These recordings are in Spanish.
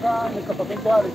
acá en el campamento Ares.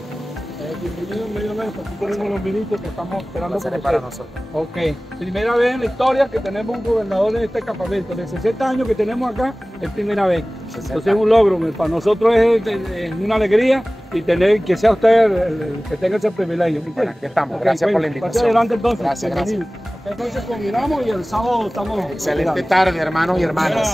Eh, bienvenido. Aquí tenemos los minitos que estamos esperando por para nosotros. Ok, primera vez en la historia que tenemos un gobernador en este campamento. De 60 años que tenemos acá, es primera vez. 60. Entonces es un logro, para nosotros es, es- es una alegría y tener que sea usted el, el que tenga ese privilegio. ¿me entiende? aquí estamos. Gracias por la bueno, invitación. adelante entonces. Gracias, gracias. Entonces combinamos y el sábado estamos. Excelente tarde, hermanos y hermanas.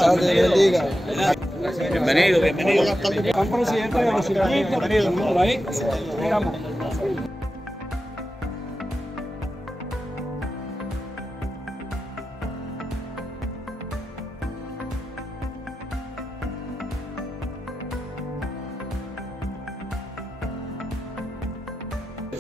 Bienvenido, bienvenido. Están presidente de los circuitos, por ahí.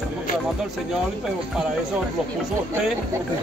Estamos clamando al Señor, pero para eso lo puso usted.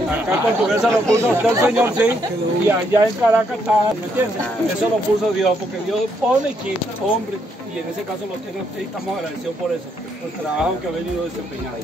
Acá en Portuguesa lo puso usted el Señor, sí. Y allá en Caracas está, ¿me entiendes? Eso lo puso Dios, porque Dios pone y quita, hombre. Y en ese caso lo tiene usted y estamos agradecidos por eso, por el trabajo que ha venido desempeñando.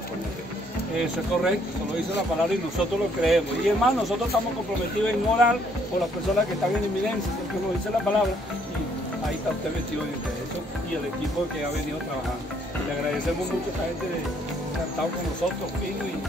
Eso es correcto, eso lo dice la palabra y nosotros lo creemos. Y además nosotros estamos comprometidos en orar por las personas que están en inminencia, porque lo dice la palabra. Y ahí está usted metido en eso y el equipo que ha venido trabajando. Le agradecemos mucho a esta gente de, que ha estado con nosotros, Pino y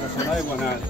la zona de Guanal.